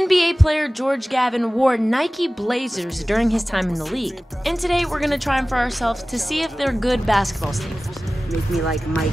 NBA player George Gervin wore Nike Blazers during his time in the league. And today we're going to try them for ourselves to see if they're good basketball sneakers. Make me like Mike.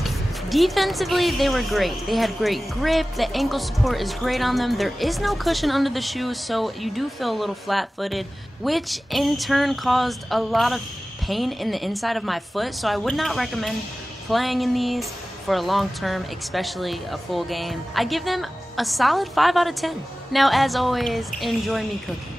Defensively, they were great. They had great grip, the ankle support is great on them. There is no cushion under the shoe, so you do feel a little flat footed, which in turn caused a lot of pain in the inside of my foot, so I would not recommend playing in these for a long term, especially a full game. I give them a solid 5 out of 10. Now, as always, enjoy me cooking.